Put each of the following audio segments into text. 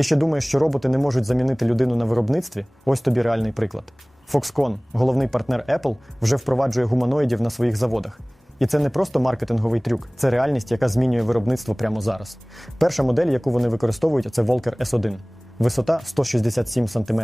Ти ще думаєш, що роботи не можуть замінити людину на виробництві? Ось тобі реальний приклад. Foxconn, головний партнер Apple, вже впроваджує гуманоїдів на своїх заводах. І це не просто маркетинговий трюк, це реальність, яка змінює виробництво прямо зараз. Перша модель, яку вони використовують, це Volker S1. Висота 167 см,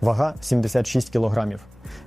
вага 76 кг.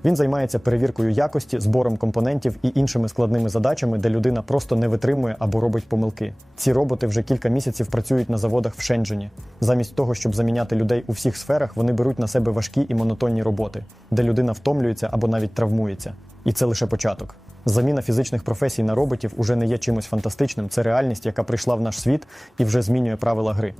Він займається перевіркою якості, збором компонентів і іншими складними задачами, де людина просто не витримує або робить помилки. Ці роботи вже кілька місяців працюють на заводах в Шенджені. Замість того, щоб заміняти людей у всіх сферах, вони беруть на себе важкі і монотонні роботи, де людина втомлюється або навіть травмується. І це лише початок. Заміна фізичних професій на роботів уже не є чимось фантастичним. Це реальність, яка прийшла в наш світ і вже змінює правила гри.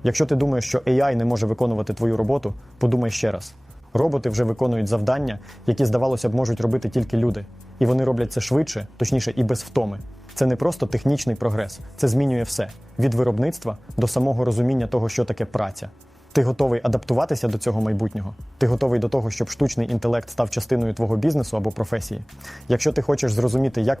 Якщо ти думаєш, що AI не може виконувати твою роботу, подумай ще раз. Роботи вже виконують завдання, які, здавалося б, можуть робити тільки люди. І вони роблять це швидше, точніше, і без втоми. Це не просто технічний прогрес, це змінює все від виробництва до самого розуміння того, що таке праця. Ти готовий адаптуватися до цього майбутнього? Ти готовий до того, щоб штучний інтелект став частиною твого бізнесу або професії? Якщо ти хочеш зрозуміти, як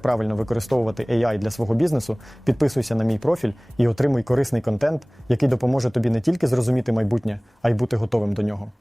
правильно використовувати AI для свого бізнесу, підписуйся на мій профіль і отримуй корисний контент, який допоможе тобі не тільки зрозуміти майбутнє, а й бути готовим до нього.